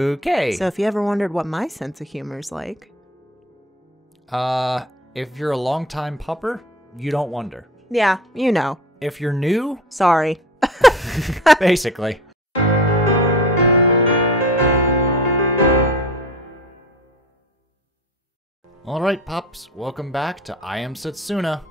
Okay. So if you ever wondered what my sense of humor is like, uh, if you're a longtime pupper, you don't wonder. yeah, you know. If you're new, Sorry. basically. Alright, pups, welcome back to I Am Setsuna.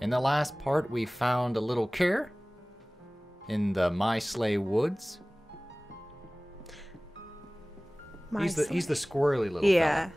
In the last part, we found a little Kir in the My Sleigh Woods. My he's the son- he's the squirrely little yeah. fella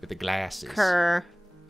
with the glasses. Kir.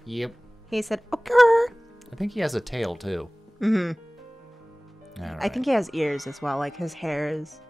Yep. He said, "Oh, Kir." I think he has a tail too. Mm-hmm. I think he has ears as well. Like his hair is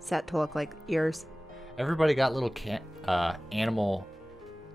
set to look like ears. everybody got little ca- uh, animal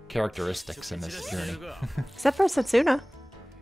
characteristics in this journey. Except for Setsuna.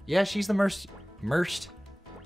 Yeah, she's the most mersed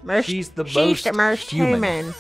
Mersh- She's the she's the most most human. human.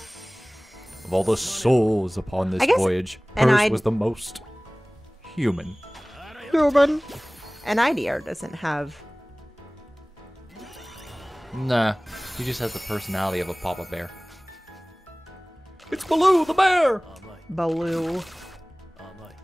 Of all the souls upon this guess- voyage. and hers I'd- was the most human. Human. And Nidr doesn't have. Nah, he just has the personality of a Papa Bear. It's Baloo the bear. Baloo.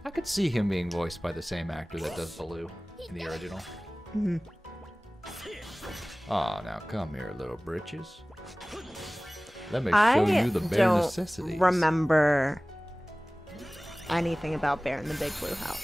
I could see him being voiced by the same actor that does Baloo in the original. Mhm. Aw, now come here, little britches. Let me I show you the bare don't necessities. remember anything about Bear in the Big Blue House.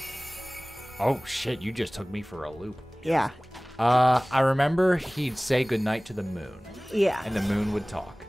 Oh shit, you just took me for a loop. Yeah. Uh, I remember he'd say goodnight to the moon, Yeah. and the moon would talk.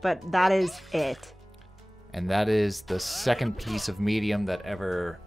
But that is it. And that is the second piece of medium that ever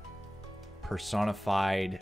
personified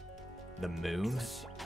the moon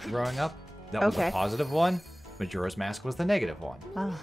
growing up. That was Okay. the positive one. Majora's Mask was the negative one. Oh.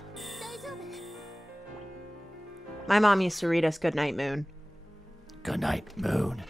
My mom used to read us Goodnight Moon. Good night, moon.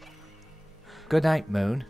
Good night, moon.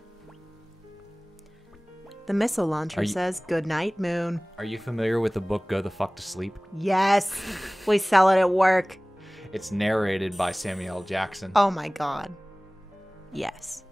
The missile launcher you- says Goodnight Moon. Are you familiar with the book Go the Fuck to Sleep? Yes. we sell it at work. It's narrated by Samuel Jackson. Oh my god. Yes.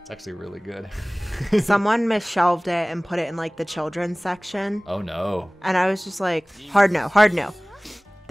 It's actually really good. Someone misshelved it and put it in like the children's section. oh no. And I was just like, hard no, hard no.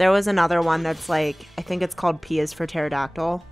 There was another one that's like, I think it's called P is for pterodactyl.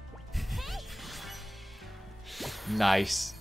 Nice.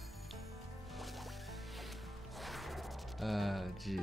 Uh, jeez.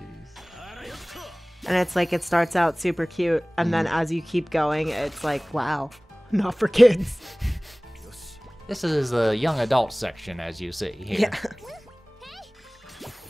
And it's like, it starts out super cute. And Mm. then as you keep going, it's like, wow, not for kids. This is the young adult section, as you see here. Yeah.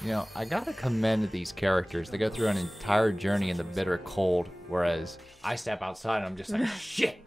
You know, I gotta commend these characters. They go through an entire journey in the bitter cold, whereas I step outside and I'm just like, shit,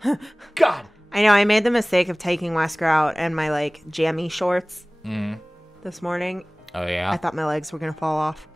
God. I know, I made the mistake of taking Wesker out in my like jammy shorts Mm. this morning. Oh yeah. I thought my legs were going to fall off.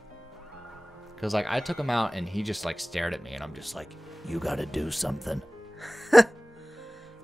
Cause like I took him out and he just like stared at me and I'm just like, you gotta do something.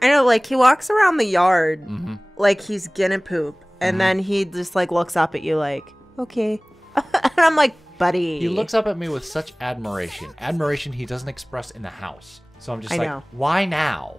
I know, like he walks around the yard Mm-hmm. like he's gonna poop, and then he just like looks up at you like, okay, and I'm like, buddy. He looks up at me with such admiration. Admiration he doesn't express in the house. So I'm just I like, know. why now?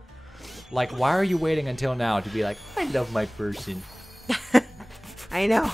Like, why are you waiting until now to be like, I love my person? I know,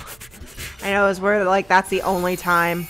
I know. It's where like that's the only time.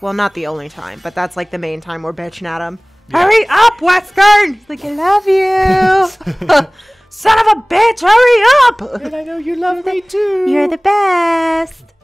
Well, not the only time, but that's like the main time we're bitching at him. Hurry up, Wesker! He's like, I love you, son of a bitch. Hurry up! And I know you love me too. You're the best.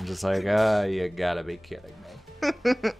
I'm just like, ah, you gotta be kidding me.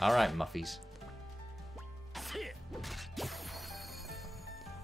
All right, Muffies.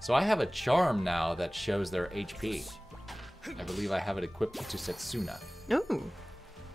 So I have a charm now that shows their HP. I believe I have it equipped to Setsuna. Ooh.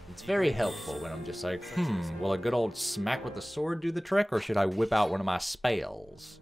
It's very helpful when I'm just like, hmm, will a good old smack with the sword do the trick, or should I whip out one of my spells?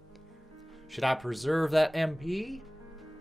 Should I preserve that MP,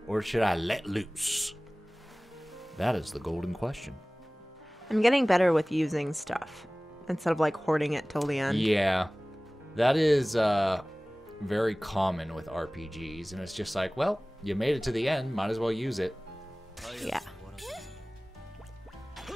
or should I let loose? That is the golden question. I'm getting better with using stuff instead of like hoarding it till the end. Yeah, that is uh, very common with RPGs, and it's just like, well, you made it to the end, might as well use it. Yeah.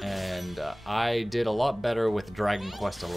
And uh, I did a lot better with Dragon Quest XI.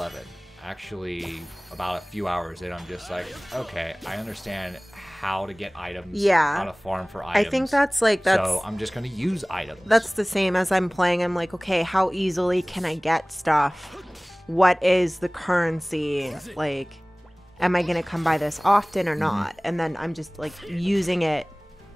Actually, about a few hours in, I'm just like, okay, I understand how to get items, Yeah. how to farm for items. I think that's like that's so I'm just gonna use items. that's the same as I'm playing. I'm like, okay, how easily can I get stuff? What is the currency? Like am I going to come by this often Mm-hmm. or not? And then I'm just like using it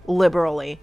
liberally,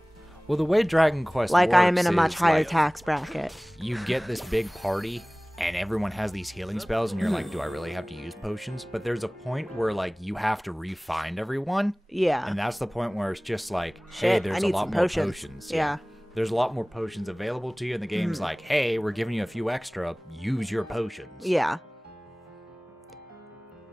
Well, the way Dragon Quest like I am in a much higher like, tax bracket. you get this big party and everyone has these healing spells and you're like do i really have to use potions but there's a point where like you have to re-find everyone Yeah. and that's the point where it's just like hey Shit, there's I a need lot some more potions. potions, Yeah. there's a lot more potions available to you and the game's hmm. like hey we're giving you a few extra use your potions Yeah.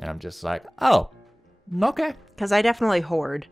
and i'm just like oh okay Because I definitely hoard.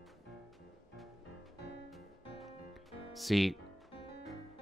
See,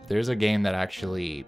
there's a game that actually,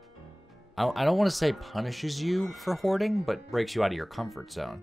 I, I don't want to say punishes you for hoarding, but breaks you out of your comfort zone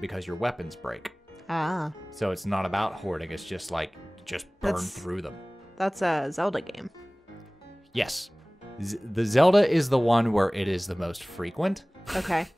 because your weapons break. Ah. So it's not about hoarding, it's just like, just burn That's- through them. That's a Zelda game. Yes. Z- the Zelda is the one where it is the most frequent. Okay.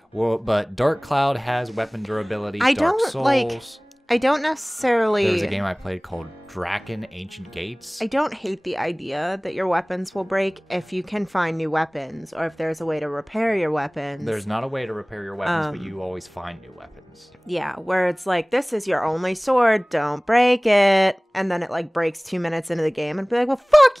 Well, but Dark Cloud has weapon durability. I Dark don't, Souls. like, I don't necessarily. There was a game I played called Drakan Ancient Gates. I don't hate the idea that your weapons will break if you can find new weapons or if there's a way to repair your weapons. There's not a way to repair your weapons, but Um, you always find new weapons. Yeah, where it's like, this is your only sword, don't break it. And then it like breaks two minutes into the game and be like, well, fuck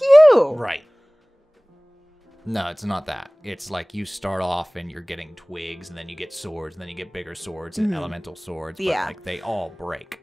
you. Right. No, it's not that. It's like you start off and you're getting twigs, and then you get swords, and then you get bigger swords and mm-hmm. elemental swords. But Yeah. like they all break.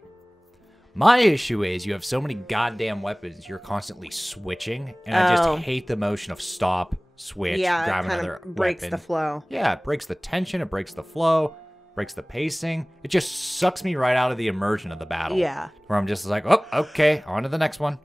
My issue is you have so many goddamn weapons, you're constantly switching, and I Oh. just hate the motion of stop, switch, yeah, grab it kind another of breaks weapon. the flow. Yeah, it breaks the tension, it breaks the flow, breaks the pacing. It just sucks me right out of the immersion of the battle. Yeah. Where I'm just like, oh, okay, on to the next one.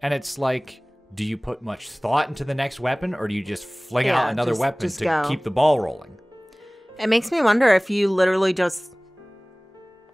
And it's like, do you put much thought into the next weapon or do you just fling Yeah, out another just- weapon just to go. keep the ball rolling? It makes me wonder if you literally just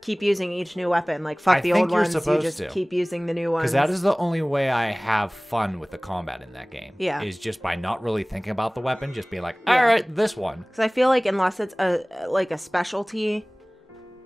keep using each new weapon. Like, fuck I the old ones, you just to. keep using the new ones. Because that is the only way I have fun with the combat in that game. Yeah. Is just by not really thinking about the weapon, just being like, Yeah. all right, this one. Because I feel like unless it's a like a specialty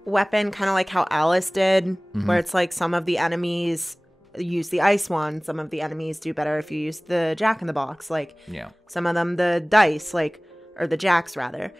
weapon, kind of like how Alice did, Mm-hmm. where it's like some of the enemies use the ice one, some of the enemies do better if you use the Jack in the Box, like Yeah. some of them the dice, like or the jacks rather,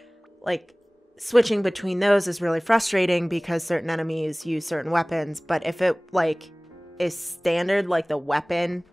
like. Switching between those is really frustrating because certain enemies use certain weapons, but if it like is standard, like the weapon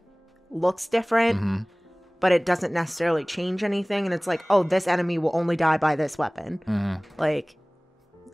looks different, hmm but it doesn't necessarily change anything. And it's like, oh, this enemy will only die by this weapon. hmm Like,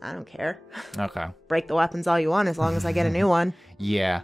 I don't care. Okay. Break the weapons all you want as long as I get a new one. Yeah.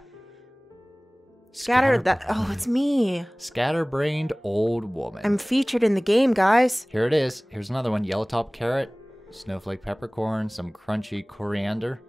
Scatter that. Oh, it's me. Scatterbrained old woman. I'm featured in the game, guys. Here it is. Here's another one. Yellow top carrot, snowflake peppercorn, some crunchy coriander.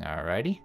Alrighty.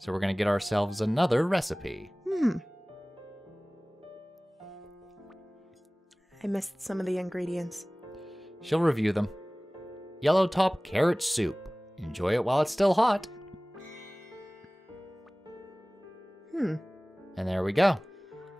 So we're gonna get ourselves another recipe. Hmm. I missed some of the ingredients. She'll review them. Yellow top carrot soup. Enjoy it while it's still hot. Hmm. And there we go.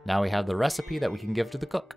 Now we have the recipe that we can give to the cook.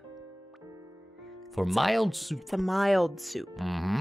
For mild soup. It's a mild soup. Mm-hmm.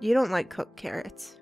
You don't like cooked carrots.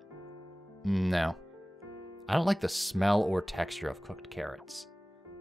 No. I don't like the smell or texture of cooked carrots.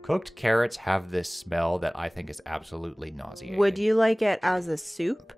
Cooked carrots have this smell that I think is absolutely nauseating. Would you like it as a soup?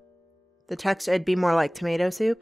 The texture, it'd be more like tomato soup,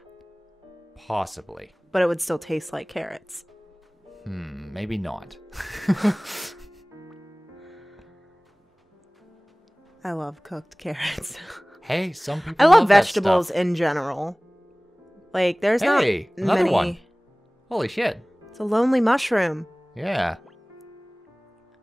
Possibly. but it would still taste like carrots. Hmm, maybe not. I love cooked carrots. hey, some people I love, that vegetables in general. Like, there's Hey, not another many. one. Holy shit. It's a lonely mushroom. Yeah.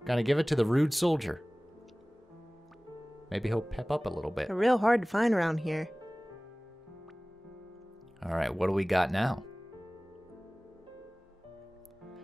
Gotta give it to the rude soldier. Maybe he'll pep up a little bit. They're real hard to find around here. All right, what do we got now?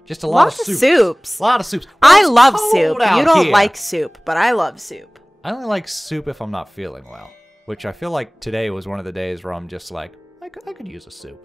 Just a lot Lots of of soups. soups. A lot of soups. I Well, it's love soup. You don't here. like soup, but I love soup. I only like soup if I'm not feeling well, which I feel like today was one of the days where I'm just like, I could, I could use a soup.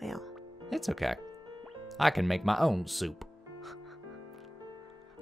Well, It's okay. I can make my own soup.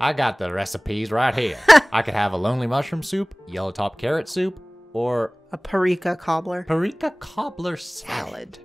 I got the recipes right here. I could have a lonely mushroom soup, yellow top carrot soup, or a paprika cobbler paprika cobbler salad.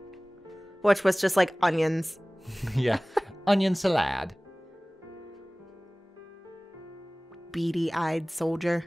which was just like onions. yeah, onion salad. Beady-eyed soldier.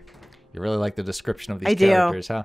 You really like the description of these I do. characters, huh?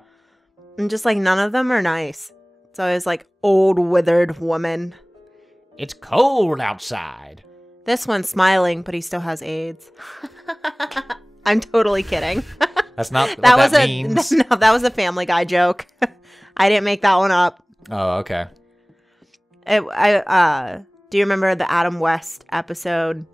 And just like none of them are nice. It's always like old withered woman. It's cold outside. This one's smiling, but he still has AIDS. I'm totally kidding. That's not that that, was a means. no, that was a Family Guy joke. I didn't make that one up. oh, okay. It, I uh, do you remember the Adam West episode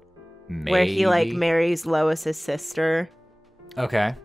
where he like marries Lois's sister, Okay.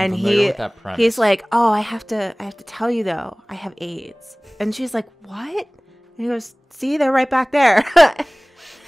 I'm and he with that premise. he's like, "Oh, I have to, I have to tell you though, I have AIDS," and she's like, "What?" And he goes, "See, they're right back there."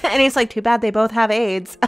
and he's like, "Too bad they both have AIDS."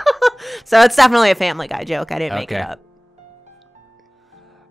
so it's definitely a Family Guy joke. I didn't make it up.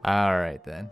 All right then.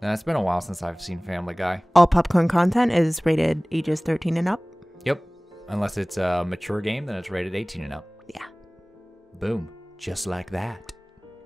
Now, it's been a while since I've seen Family Guy. All Pupcorn content is rated ages 13 and up. Yep. Unless it's a mature game, then it's rated 18 and up. Yeah. Boom. Just like that.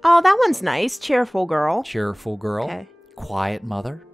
Oh, that one's nice. Cheerful girl. Cheerful girl. Okay. Quiet mother.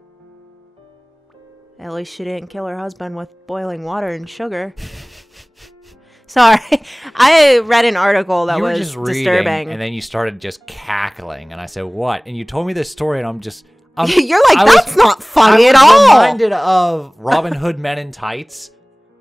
At least she didn't kill her husband with boiling water and sugar. Sorry. I read an article that was disturbing. and then you started just cackling, and I said, "What?" And you told me this story, and I'm just, I'm, You're like, I was- that's not funny I at was all. Reminded of Robin Hood Men in Tights.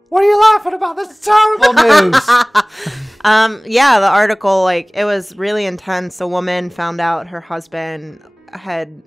What are you laughing about? That's terrible news. Um, yeah, the article, like, it was really intense. A woman found out her husband had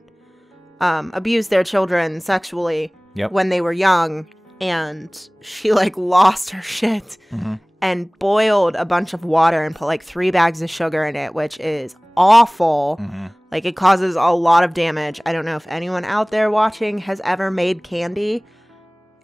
um, abused their children sexually Yep. when they were young, and she, like, lost her shit Mhm. and boiled a bunch of water and put, like, three bags of sugar in it, which is awful. Mhm. Like, it causes a lot of damage. I don't know if anyone out there watching has ever made candy.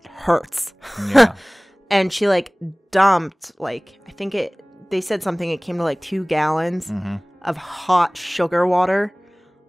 It hurts Yeah. and she like dumped like I think it they said something it came to like 2 gallons Mhm. of hot sugar water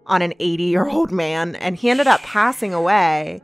on an 80-year-old man and he ended up passing away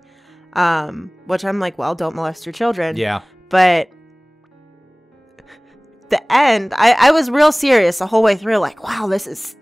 um which I'm like well don't molest your children. Yeah. but the end I I was real serious the whole way through like wow this is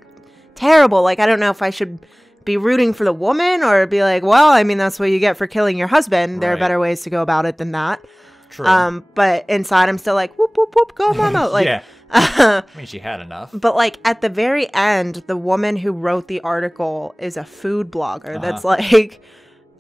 terrible. Like I don't know if I should be rooting for the woman or be like well I mean that's what you get for killing your husband. There are better ways to go about it than that True. um, but inside I'm still like whoop whoop whoop, go mama. Like, yeah. I mean, she had enough. but like at the very end, the woman who wrote the article is a food blogger. That's like,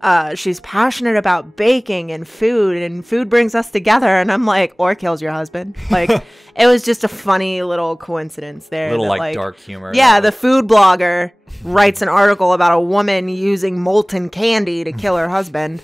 uh, she's passionate about baking and food, and food brings us together. And I'm like, or kills your husband. Like, it was just a funny little coincidence there. Little that, like, dark humor. Yeah, the food blogger writes an article about a woman using molten candy to kill her husband.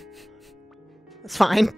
It's fine.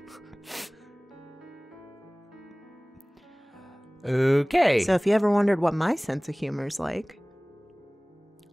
Okay. So if you ever wondered what my sense of humor is like,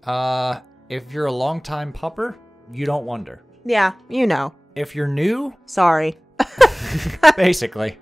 uh, if you're a longtime pupper, you don't wonder. yeah, you know. If you're new, Sorry. basically,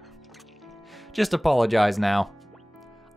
just apologize now.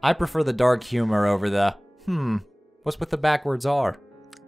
I prefer the dark humor over the hmm. What's with the backwards R?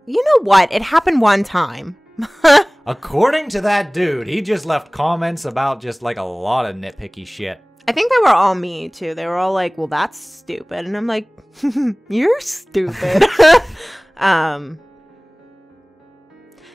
You know what? It happened one time. According to that dude, he just left comments about just like a lot of nitpicky shit. I think they were all me too. They were all like, "Well, that's stupid," and I'm like, "You're stupid." um.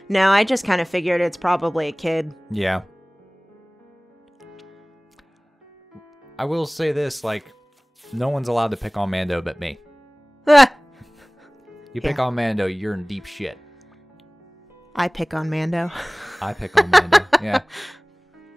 No, I just kind of figured it's probably a kid. Yeah. I will say this, like, no one's allowed to pick on Mando but me. You pick Yeah. on Mando, you're in deep shit. I pick on Mando. I pick on Mando. yeah.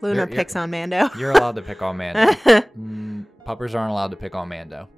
Luna You're- you're- picks on Mando. You're allowed to pick on Mando. Mm, puppers aren't allowed to pick on Mando.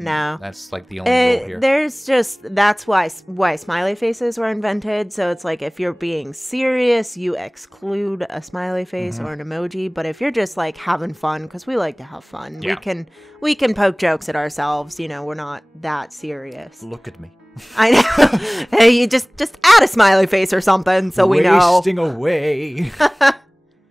no. That's like the only rule Uh, here. there's just that's why why smiley faces were invented. So it's like if you're being serious, you exclude a smiley face Mm-hmm. or an emoji. But if you're just like having fun, because we like to have fun, Yeah. we can we can poke jokes at ourselves. You know, we're not that serious. Look at me. I know. hey, you just just add a smiley face or something, so we know. Wasting away.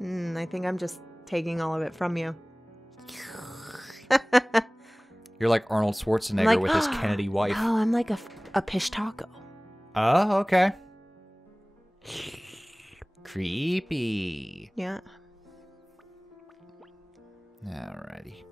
Mm, I think I'm just taking all of it from you. You're like Arnold Schwarzenegger like, with his Kennedy wife. Oh, I'm like a, a pishtaco. Oh, okay. Creepy. Yeah. Alrighty.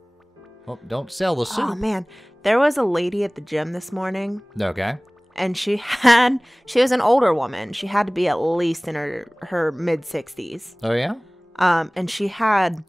Oh, don't sell the soup. Oh man, there was a lady at the gym this morning. Okay. and she had she was an older woman she had to be at least in her her mid 60s Oh yeah. Um and she had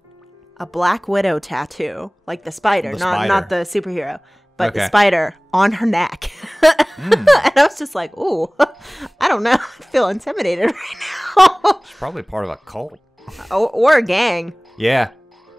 a black widow tattoo like the spider The not spider. not the superhero but the spider on her neck. Hmm. and I was just like, ooh, I don't know. I feel intimidated right now. She's probably part of a cult. or, or a gang. Yeah,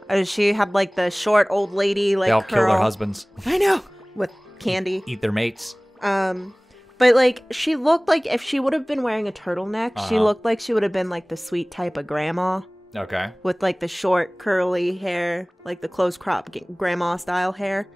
Uh, she had like the short old lady like they all kill their husbands, I know with candy. eat their mates. Um, but like she looked like if she would have been wearing a turtleneck, she Uh-huh. looked like she would have been like the sweet type of grandma Okay. with like the short curly hair, like the close crop g- grandma style hair.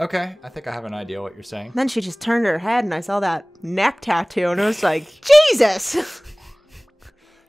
Okay, I think I have an idea what you're saying. Then she just turned her head and I saw that neck tattoo and I was like, Jesus!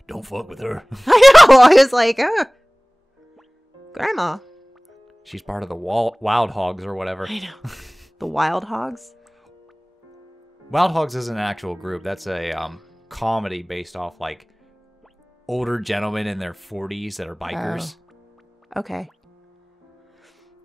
Don't fuck with her. I know. I was like, oh, grandma. She's part of the wall- Wild Hogs or whatever. I know. the wild hogs. Wild Hogs isn't an actual group. That's a um, comedy based off like older gentlemen in their 40s that are bikers. Okay.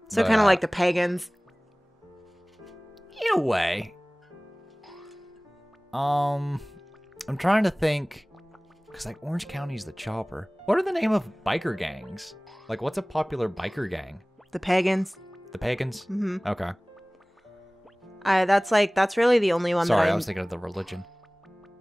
So kind of uh, like the pagans. In a way. Um, I'm trying to think, because like Orange County's the chopper. What are the name of biker gangs? Like, what's a popular biker gang? The pagans. The Pagans. hmm Okay. I that's like that's really the only one Sorry, I was thinking of the religion.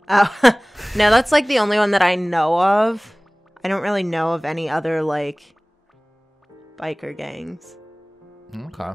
Oh, no, that's like the only one that I know of. I don't really know of any other like biker gangs. Okay.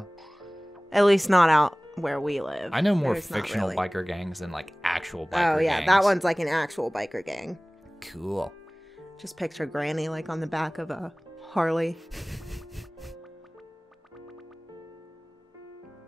At least not out where we live. I know more There's fictional really. biker gangs than like actual oh, biker Oh yeah, gangs. that one's like an actual biker gang. cool. Just picture Granny like on the back of a Harley.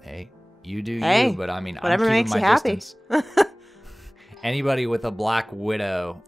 Hey, you do Hey, you, but I mean, whatever I'm keeping makes my you happy. Anybody with a Black Widow,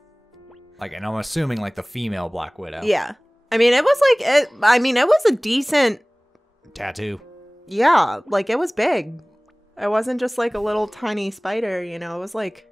like, and I'm assuming like the female Black Widow Yeah. I mean, it was like it. I mean, it was a decent. tattoo. Yeah, like it was big. It wasn't just like a little tiny spider. You know, it was like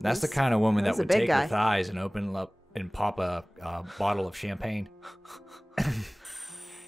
That's the kind of woman that was would take guy. her thighs and open up and pop a uh, bottle of champagne.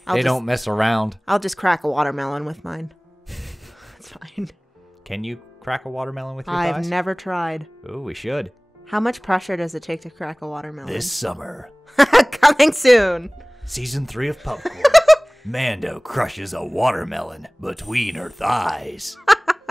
They just, don't mess around. I'll just crack a watermelon with mine. It's fine. Can you crack a watermelon with your I've thighs? never tried. Oh, we should. How much pressure does it take to crack a watermelon? This summer, Coming soon. season three of Pupcorn. Mando crushes a watermelon between her thighs.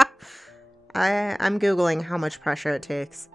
I I'm googling how much pressure it takes.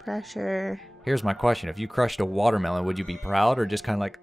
Pressure. Here's my question: If you crushed a watermelon, would you be proud or just kind of like?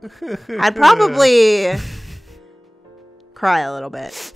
I'd probably cry a little bit.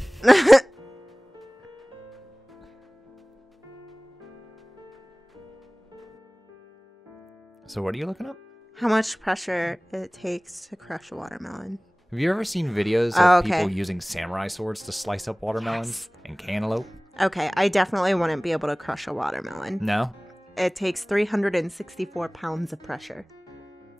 So what are you looking up? how much pressure it takes to crush a watermelon? Have you ever seen videos of Oh, okay. people using samurai swords to slice up watermelons and cantaloupe? Okay, I definitely wouldn't be able to crush a watermelon. No. It takes 364 pounds of pressure.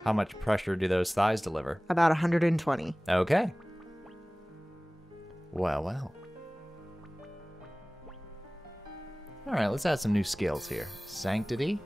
How much pressure do those thighs deliver? About 120. Okay. Well, well. All right, let's add some new skills here. Sanctity.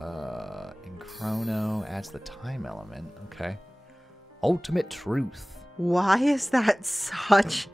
Uh, and chrono adds the time element. Okay. Ultimate truth. Why is that such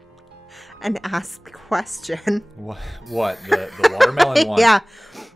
an asked question? What? What? The the watermelon one? yeah.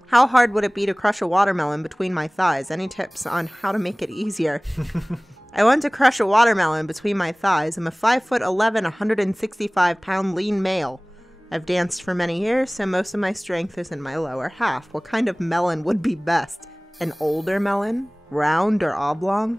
How hard would it be to crush a watermelon between my thighs? Any tips on how to make it easier? I want to crush a watermelon between my thighs. I'm a 5 foot 11, 165 pound lean male. I've danced for many years, so most of my strength is in my lower half. What kind of melon would be best? An older melon? Round or oblong?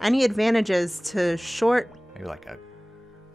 Any advantages to short Maybe like a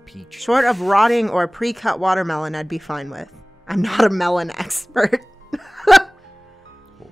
peach. short of rotting or pre-cut watermelon I'd be fine with. I'm not a melon expert.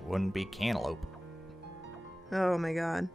Wouldn't be cantaloupe. Oh my god.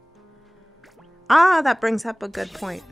Ah, that brings up a good point.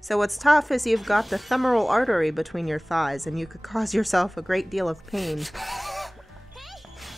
So what's tough is you've got the femoral artery between your thighs and you could cause yourself a great deal of pain. I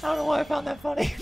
don't know why I found that funny.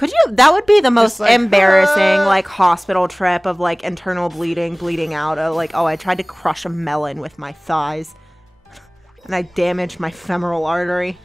Could you that would be the most like, embarrassing "Ah." like hospital trip of like internal bleeding, bleeding out of like oh I tried to crush a melon with my thighs and I damaged my femoral artery.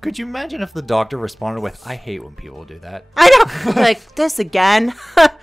Could you imagine if the doctor responded with, I hate when people do that. I know. like this again. Ah,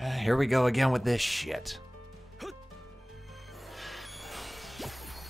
Here we go again with this shit.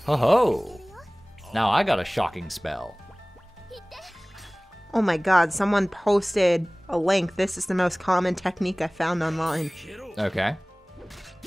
Ho ho! Now I got a shocking spell. Oh my god, someone posted a link. This is the most common technique I found online. Okay.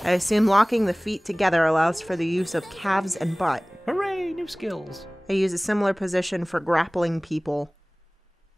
I assume locking the feet together allows for the use of calves and butt. Hooray, new skills. I use a similar position for grappling people.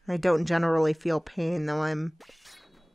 I don't generally feel pain, though I'm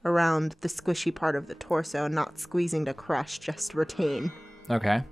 around the squishy part of the torso, not squeezing to crush, just retain. Okay.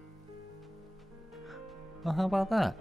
Well, how about that?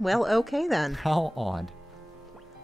Well, okay then. How odd.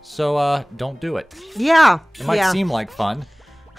So, uh, don't do it. Yeah. It might yeah. seem like fun,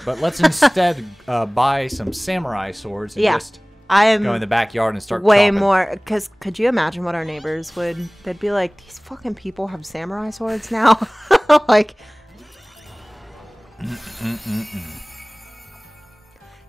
but let's instead uh, buy some samurai swords and Yeah. just I'm go in the backyard and start way chopping. more because could you imagine what our neighbors would they'd be like these fucking people have samurai swords now like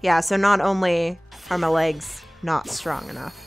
yeah so not only are my legs not strong enough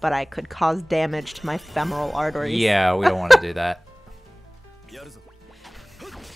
but i could cause damage to my femoral arteries Yeah, we don't want to do that.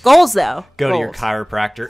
goals though Go to your chiropractor.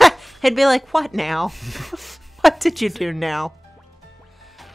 he'd be like what now what did you do now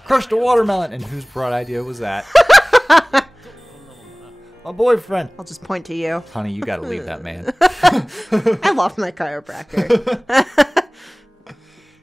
Crushed a watermelon. And whose broad idea was that? My boyfriend. i'll just point to you Honey, you gotta leave that man. i love my chiropractor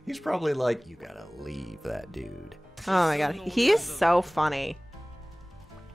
He's probably like, you gotta leave that dude. oh my god he is so funny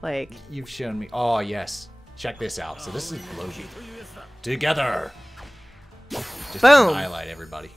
like You've shown me. Oh, yes. Check this out. So this is Bloby. Together. Just Boom. highlight everybody.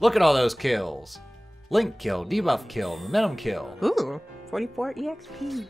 Look at all those kills. Link kill, debuff kill, momentum kill. Ooh, 44 EXP.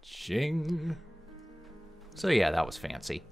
Ching. So yeah, that was fancy.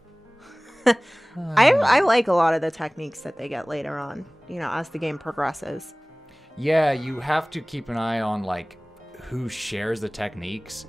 I um, I like a lot of the techniques that they get later on, you know, as the game progresses. Yeah, you have to keep an eye on like who shares the techniques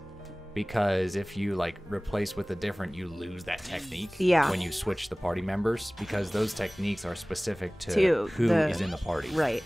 because if you like replace with a different you lose that technique Yeah. when you switch the party members because those techniques are specific to, To who is the- in the party. Right.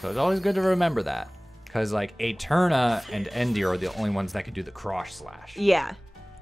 So it's always good to remember that. Because like Aeterna and Endir are the only ones that can do the cross slash. Yeah.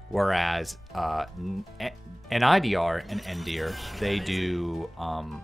Whereas uh N- N- Nidr and Endir, they do um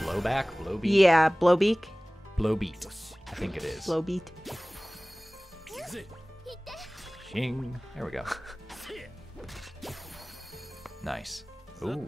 blowback, blowbeat, Yeah, blowbeak, blowbeat. I think it is. blowbeat. Shing. There we go. nice. Ooh.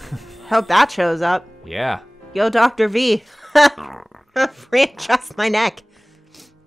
Hope that shows up. Yeah. Yo, Dr. V. Readjust my neck.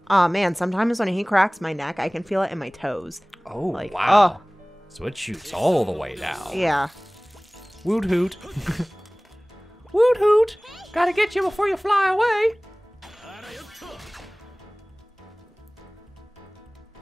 Oh man, sometimes when he cracks my neck, I can feel it in my toes. Oh Like, wow. Oh. So it shoots all the way down. Yeah. Woot hoot. Woot hoot. Gotta get you before you fly away.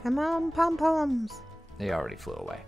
Come on, pom poms. They already flew away.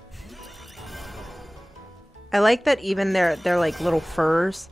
I like that even their their like little furs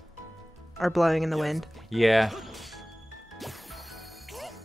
are blowing in the wind. Yeah.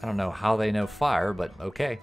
I don't know how they know fire, but okay.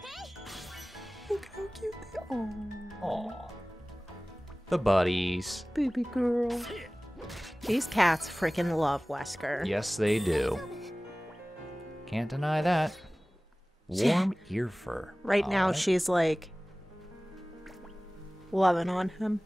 Look how cute they are. Aw. The buddies. Baby girl. These cats freaking love Wesker. Yes, they do. Can't deny that. Warm ear fur. Right now, Alright. she's like loving on him.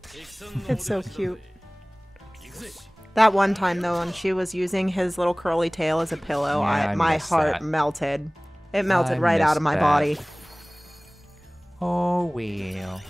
It's so cute. That one time though, when she was using his little curly tail as a pillow, Yeah, I, I my heart that. melted. It melted I right out of my that. body. Oh, well.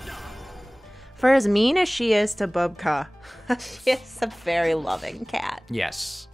For as mean as she is to Bubka, she is a very loving cat. Yes.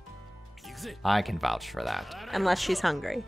I can vouch for that. Unless she's hungry.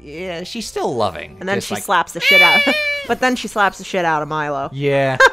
Yeah, she's still loving. And then she like, slaps the shit out. but then she slaps the shit out of Milo. Yeah.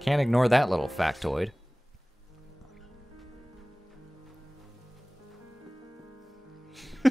Can't ignore that little factoid.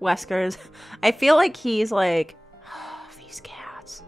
Wesker's. I feel like he's like, oh, these cats.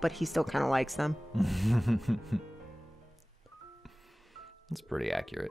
But he still kind of likes them. That's pretty accurate.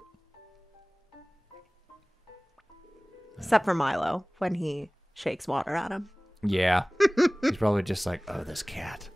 Except for Milo when he shakes water at him. Yeah. He's probably just like, oh, this cat.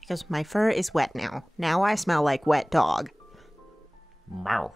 Because My fur is wet now. Now I smell like wet dog. Meow.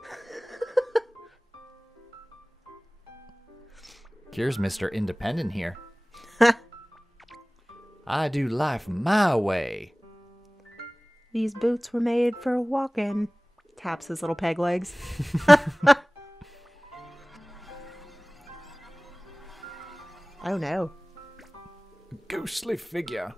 Here's Mr. Independent here. I do life my way. These boots were made for walking. Taps his little peg legs. oh no. Ghostly figure.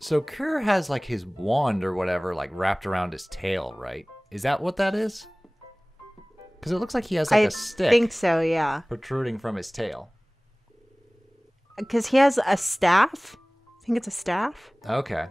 So Kir has like his wand or whatever like wrapped around his tail, right? Is that what that is? Because it looks like he has like I a stick I think so, yeah. protruding from his tail. Uh, because he has a staff. I think it's a staff. Okay.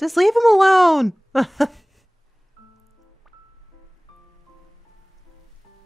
Just leave him alone.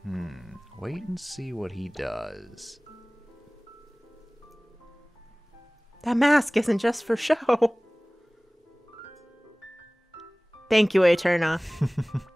hmm. Wait and see what he does. that mask isn't just for show. Thank you, Aeterna.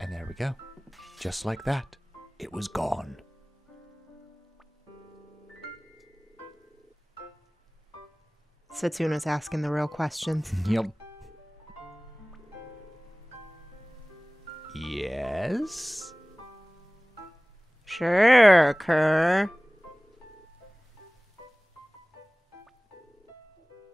And there we go. Just like that, it was gone. Setsuna's asking the real questions. Yep. Yes? Sure, Kir.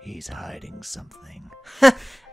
He's hiding something.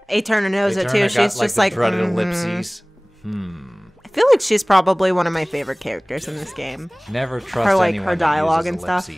Aeterna knows it too. She's just the like, dreaded "Mhm." ellipses. I feel like she's probably one of my favorite characters in this game. Never trust Her, like, anyone her dialogue and stuff.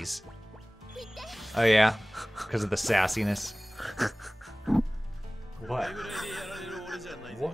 Ellipses. Oh yeah, because of the sassiness. what? What?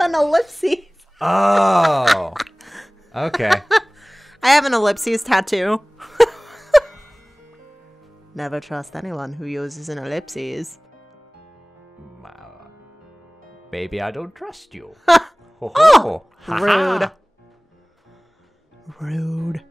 An ellipses. Oh. Okay. I have an ellipses tattoo. Never trust anyone who uses an ellipses. Uh, baby, I don't trust you. Ho, ho. Rude. Rude.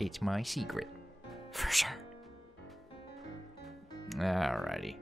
It's my secret. For sure. Alrighty.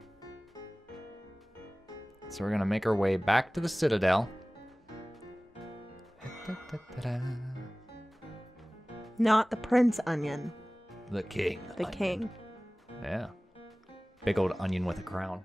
So we're gonna make our way back to the Citadel. Not the Prince Onion, The king. the onion. king. Yeah. Big old onion with a crown.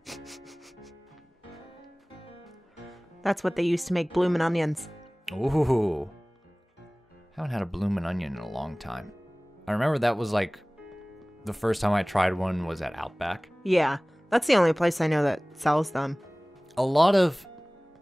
That's what they used to make bloomin' onions. Ooh. Haven't had a bloomin' onion in a long time. I remember that was like the first time I tried one was at Outback. Yeah, that's the only place I know that sells them. A lot of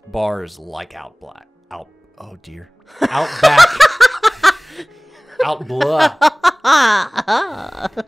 bars like Outback. Out oh dear. Outback. Out blah.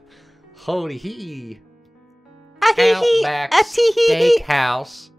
Holy he. Outback Steakhouse.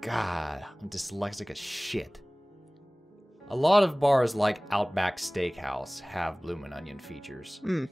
God, I'm dyslexic as shit. A lot of bars like Outback Steakhouse have bloomin' onion features. Mm.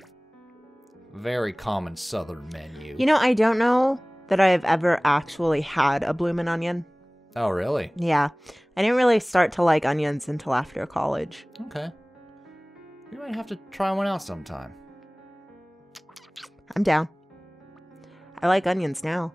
Very common southern menu. You know, I don't know that I have ever actually had a bloomin' onion. oh, really? Yeah, I didn't really start to like onions until after college. Okay. We might have to try one out sometime. I'm down. I like onions now.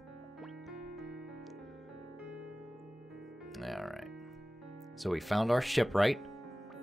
So we found our shipwright.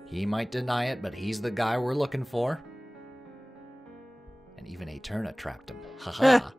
He might deny it, but he's the guy we're looking for. And even Aeterna trapped him. Haha.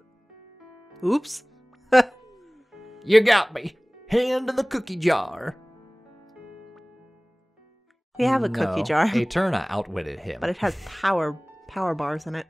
Oops. you got me. Hand in the cookie jar. We have a cookie No, jar, Aeterna outwitted him. but it has power power bars in it.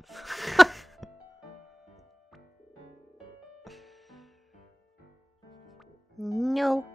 no.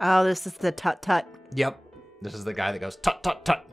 Oh, this is the tut tut. Yep. This is the guy that goes tut tut tut.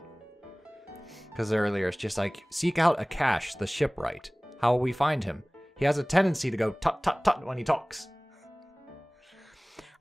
Because earlier it's just like, seek out a cache, the shipwright. How will we find him? He has a tendency to go tut tut tut when he talks.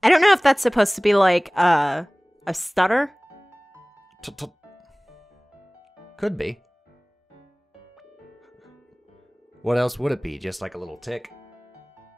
I don't know if that's supposed to be like uh, a stutter. Tut tut. Could be. What else would it be? Just like a little tick?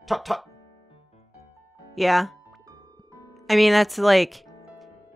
Tut tut. Yeah. I mean, that's like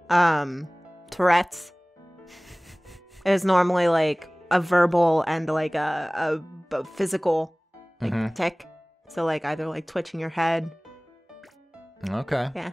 um Tourette's is normally like a verbal and like a physical like Mhm. tick. So like either like twitching your head, Okay. yeah.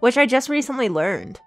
Which I just recently learned.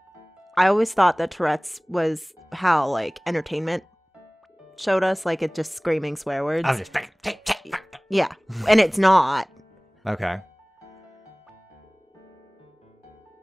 I always thought that Tourette's was how like entertainment showed us, like it just screaming swear words. I'm just. yeah, and it's not. Okay.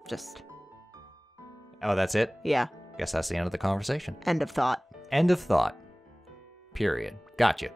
Just Oh, that's it? yeah. Guess that's the end of the conversation. End of thought. End of thought. Period. Gotcha.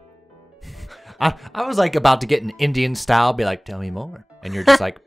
I, I was like about to get an Indian style, be like, tell me more. And you're just like,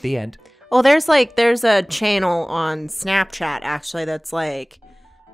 The end. Well, there's like there's a channel on Snapchat actually that's like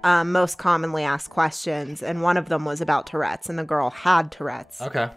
um, most commonly asked questions, and one of them was about Tourette's, and the girl had Tourette's. Okay.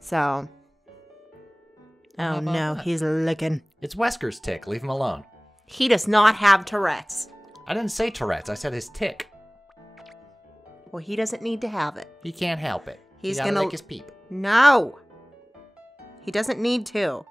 So, oh no, that? he's licking. It's Wesker's tick. Leave him alone. He does not have Tourette's. I didn't say Tourette's. I said his tick. Well, he doesn't need to have it. He can't help it. He's he gonna- lick his peep. No, he doesn't need to.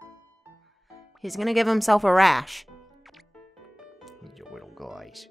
He's gonna give himself a rash. You little guys.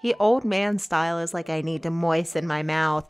He old man style is like I need to moisten my mouth.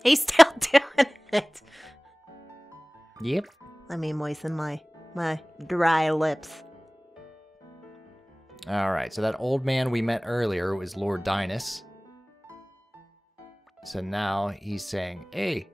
He's still doing it. Yep. Let me moisten my my dry lips. All right. So that old man we met earlier was Lord Dinas. So now he's saying, "Hey,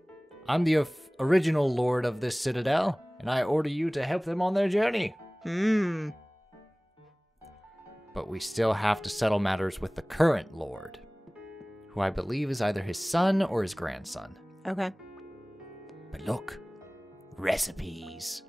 I'm the of- original lord of this citadel, and I order you to help them on their journey." Hmm. But we still have to settle matters with the current lord, who I believe is either his son or his grandson. Okay. But look, recipes.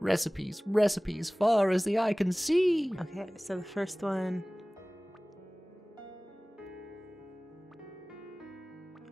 Recipes, recipes, far as the eye can see. Okay. So the first one.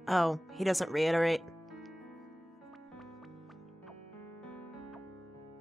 Oh, he doesn't reiterate.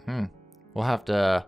Hmm. We'll have to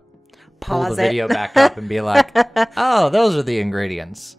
pull the it. video back up and be like, oh, those are the ingredients.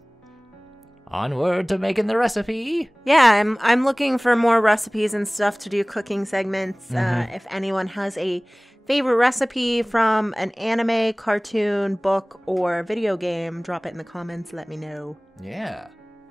Onward to making the recipe. Yeah, I'm I'm looking for more recipes and stuff to do cooking segments. Uh, Mhm. if anyone has a favorite recipe from an anime, cartoon, book, or video game, drop it in the comments. Let me know. Yeah.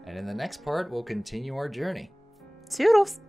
And in the next part, we'll continue our journey. Toodles.